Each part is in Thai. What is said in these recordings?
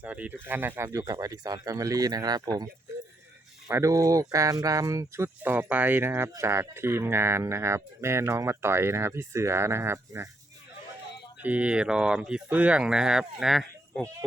สวัสดีทุกท่านนะครับ อยู่กับอดิศรแฟมิลี่นะครับผม มาดูการรำชุดต่อไปนะครับ จากทีมงานนะครับ แม่น้องมาต่อยนะครับ พี่เสือนะครับนะพี่รอมพี่เฟื่องนะครับนะโอ้โห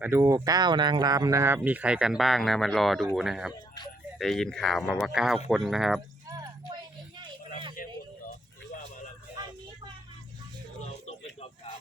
มาดูเก้านางรำนะครับ มีใครกันบ้างนะมารอดูนะครับ ได้ยินข่าวมาว่าเก้าคนนะครับ เราต้องไปสอบถาม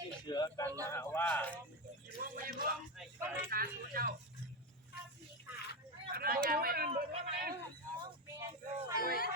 ที่เชื้อกันนะฮะว่าให้ใคร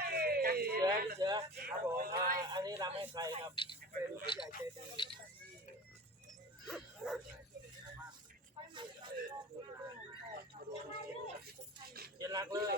เชื้อเชื้อครับผมอ่าอันนี้รำให้ใครครับเจรักเลย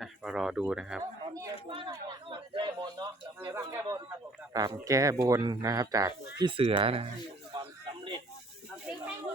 นะมารอดูนะครับแก้บนเนามแก้บนนะครับ จากพี่เสือนะ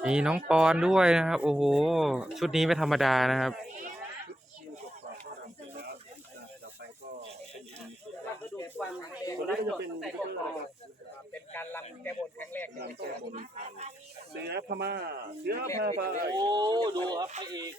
มีน้องปอนด้วยนะครับ โอ้โห ชุดนี้ไม่ธรรมดานะครับเป็นการลำแก้บนครั้งแรกลำแก้บนเสือพม่าเสือพาไปโอ้ ดูครับพระเอก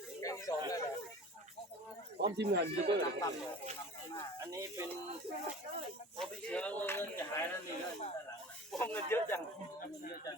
พร้อมทีมงานยูทูบเบอร์อันนี้เป็นโอ้พี่เชื้อเงินจะหายแล้วนี่เงินพวกเงินเยอะจังเยอะจัง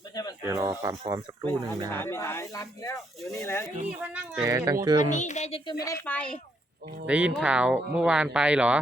ไม่ใช่มันเดี๋ยวรอความพร้อมสักครู่หนึ่งนะครับไม่หายรำแล้วอยู่นี่แล้วนี่พนักงานแกตังเกิมวันนี้เดจะคือไม่ได้ไปได้ยินข่าวเมื่อวานไปเหรอ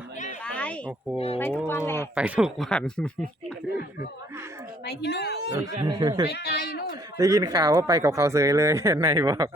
ไป โอ้โหไปทุกวันแหละ ไปทุกวัน ไปที่นู่นไปไกลนู่นได้ยินข่าวว่าไปกับเขาเซยเลย ในบอก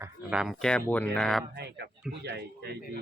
อะรำแก้บนนะครับ ให้กับผู้ใหญ่ใจดี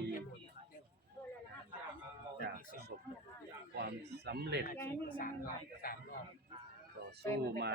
จากประสบความสำเร็จต่อสู้มา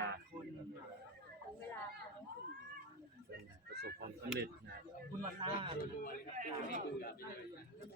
ประสบความสำเร็จนะ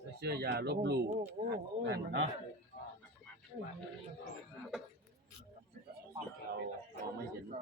ไม่เชื่ออย่าลบหลู่นั่นเนาะเรามองไม่เห็นเ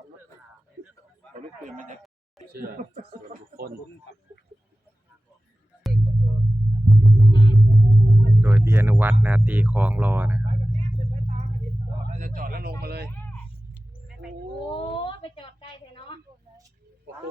อาลูกปืนมาจากเชื่อส่วนบุคคล โดยพี่อนุวัฒน์นะตีคลองรอนะครับน่าจะจอดแล้วลงมาเลย โอ้ ไปจอดใกล้เถอะเนาะโอ้โห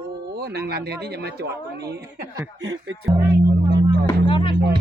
นางรำแทนที่จะมาจอดตรงนี้ ไปจอด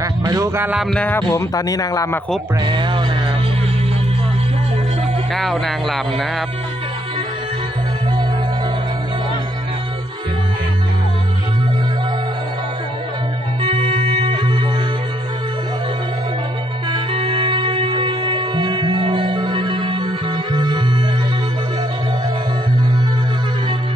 มามาดูการรำนะครับผมตอนนี้นางรำมาครบแล้วนะครับเก้านางรำนะครับ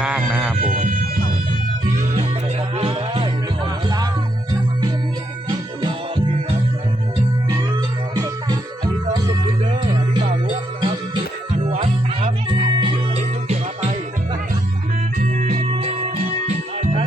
ข้างนะครับผมอันนี้น้องสุดคุณเด้ออันนี้บ่าวนุนะครับอนุวัฒน์นะครับอันนี้ต้องเ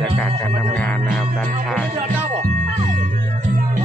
สียากาศการทำงานนะครับด้านข้างเจ้าเจ้าบอก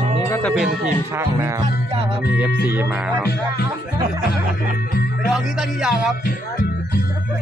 ตรงนี้ก็จะเป็นทีมช่างนะครับจะมี FC มาเนาะไปลองที่ต้นที่ยาวครับ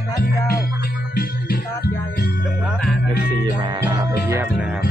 ต้นยาว ยี่ยมนะครับ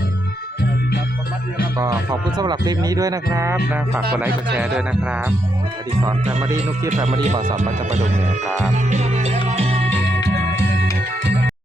ก็ขอบคุณสำหรับคลิปนี้ด้วยนะครับนะฝากกดไลค์กดแชร์ด้วยนะครับอดิศรแฟมิลี่นุกกี้แฟมิลี่บอสอนมาจากประดงเนี่ยครับ